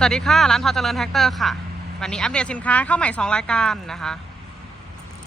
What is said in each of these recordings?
สวัสดีค่ะ ร้านทอเจริญแท็กเตอร์ค่ะ วันนี้อัปเดตสินค้าเข้าใหม่ 2 รายการนะคะ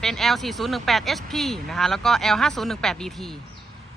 เป็น L4018 HP นะคะ แล้วก็ L5018 DT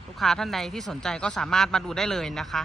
ลูกค้าท่านใดที่สนใจก็สามารถมาดูได้เลยนะคะ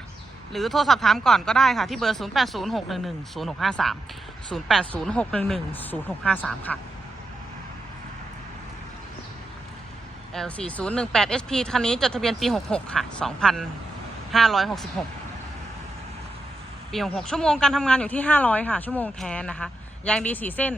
หรือโทรสอบถามก่อนก็ได้ค่ะ ที่เบอร์ 0806110653 0806110653 ค่ะ L4018 HP คันนี้จดทะเบียนปี 66 ค่ะ 2566 ปี66ชั่วโมงการทำงานอยู่ที่ 500 ค่ะ ชั่วโมงแทนนะคะยางดีสีเส้น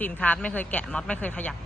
สินค้าไม่เคยแกะน็อตไม่เคยขยับ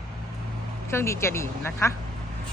เครื่องดีเกียดีนะคะ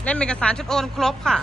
เล่นเอกสารชุดโอนครบค่ะ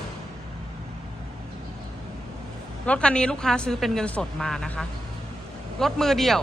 รถคันนี้ลูกค้าซื้อเป็นเงินสดมานะคะ รถมือเดียว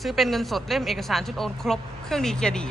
ซื้อเป็นเงินสดเล่มเอกสารชุดโอนครบ เครื่องดีเกียร์ดี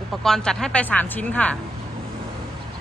อุปกรณ์จัดให้ไปสามชิ้นค่ะ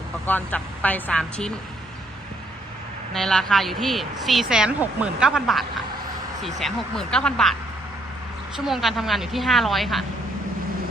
อุปกรณ์จัดไปสามชิ้น ในราคาอยู่ที่ 469,000 บาทค่ะ 469,000 บาท ชั่วโมงการทำงานอยู่ที่ 500 ค่ะ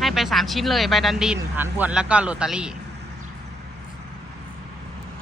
ให้ไป 3 ชิ้นเลยใบดันดินฐานพวนแล้วก็โรตารี่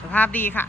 สภาพดีค่ะ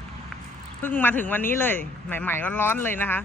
เพิ่งมาถึงวันนี้เลย ใหม่ๆร้อนๆเลยนะคะ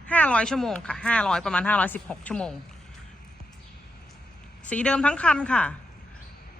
500 ชั่วโมงค่ะ 500 ประมาณ 516 ชั่วโมง สีเดิมทั้งคันค่ะ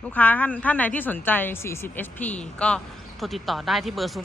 ลูกค้าท่านท่านใดที่สนใจ 40 SP ก็ โทรติดต่อได้ที่เบอร์ 0806110653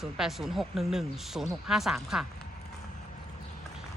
0806110653 ค่ะ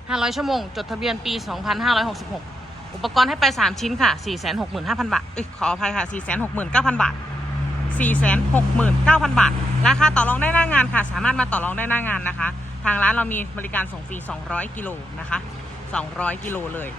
500 ชั่วโมง จดทะเบียนปี 2566 อุปกรณ์ให้ไป 3 ชิ้นค่ะ 465,000 บาทเอ้ยขออภัยค่ะ 469,000 บาท 469,000 บาท ราคาต่อรองได้หน้างานค่ะ สามารถมาต่อรองได้หน้างานนะคะ ทางร้านเรามีบริการส่งฟรี 200 กิโลนะคะ 200 กิโลเลย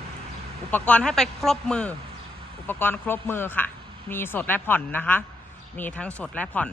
อุปกรณ์ให้ไปครบมือ อุปกรณ์ครบมือค่ะ มีสดและผ่อนนะคะ มีทั้งสดและผ่อน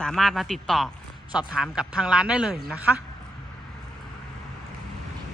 สามารถมาติดต่อสอบถามกับทางร้านได้เลยนะคะ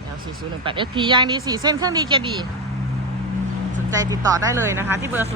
แล้ว4018 SP ยางดี4เส้นเครื่องดีเกียร์ดี สนใจติดต่อได้เลยนะคะ ที่เบอร์ 0806110653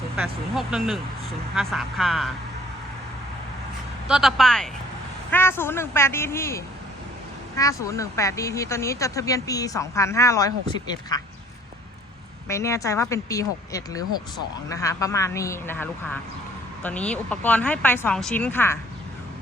0806110653 ค่ะ ตัวต่อไป 5018 DT 5018 DT ตัวนี้จดทะเบียนปี 2561 ค่ะ ไม่แน่ใจว่าเป็นปี 61 หรือ 62 นะคะ ประมาณนี้นะคะ ลูกค้าตอนนี้อุปกรณ์ให้ไป 2 ชิ้นค่ะ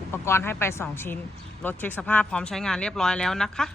อุปกรณ์ให้ไป 2 ชิ้น รถเช็คสภาพพร้อมใช้งานเรียบร้อยแล้วนะคะ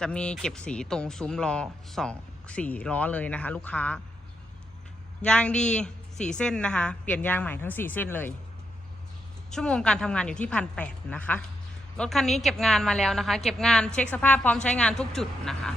จะมีเก็บสีตรงซุ้มล้อสองสี่ล้อเลยนะคะ ลูกค้ายางดีสี่เส้นนะคะ เปลี่ยนยางใหม่ทั้งสี่เส้นเลย ชั่วโมงการทำงานอยู่ที่พันแปดนะคะ รถคันนี้เก็บงานมาแล้วนะคะ เก็บงานเช็คสภาพพร้อมใช้งานทุกจุดนะคะ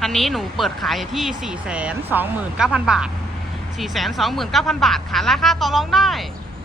คันนี้หนูเปิดขายที่ 4 2 9 0 0 0 บาท 4 2 9 0 0 0 บาทค่ะราคาต่อรองได้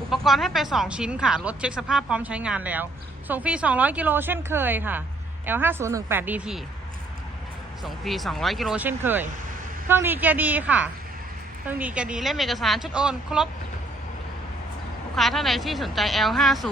อุปกรณ์ให้ไป 2 ชิ้นค่ะ รถเช็คสภาพพร้อมใช้งานแล้ว ส่งฟรี 200 กิโลเช่นเคยค่ะ L5018 DT ส่งฟรี 200 กิโลเช่นเคย เครื่องดีเกียร์ดีค่ะ เครื่องดีเกียร์ดีเล่มเอกสารชุดโอนครบ ลูกค้าท่านใดที่สนใจ L50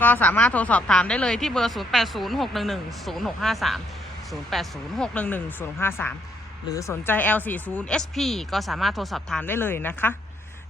ก็สามารถโทรสอบถามได้เลยที่เบอร์ 0806110653 0806110653 หรือสนใจ L40 HP ก็สามารถโทรสอบถามได้เลยนะคะ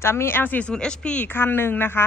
จะมี L40 HP คันหนึ่งนะคะ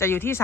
จะอยู่ที่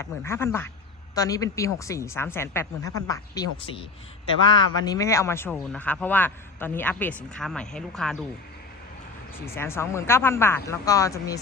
385,000 บาท ตอนนี้เป็นปี 64 385,000 บาท ปี 64 แต่ว่าวันนี้ไม่ได้เอามาโชว์นะคะ เพราะว่าตอนนี้อัปเดตสินค้าใหม่ให้ลูกค้าดู 429,000 บาท แล้วก็จะมี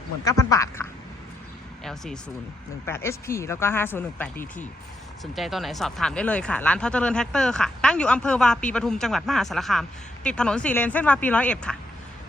469,000 บาทค่ะ L40 18 SP แล้วก็ 5018 DT สนใจตัวไหนสอบถามได้เลยค่ะ ร้านทอเจริญแท็กเตอร์ค่ะ ตั้งอยู่อำเภอวาปีปทุมจังหวัดมหาสารคาม ติดถนนสี่เลนเส้นวาปีร้อยเอ็ดค่ะ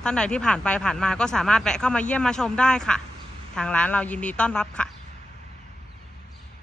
ท่านใดที่ผ่านไปผ่านมาก็สามารถแวะเข้ามาเยี่ยมมาชมได้ค่ะ ทางร้านเรายินดีต้อนรับค่ะ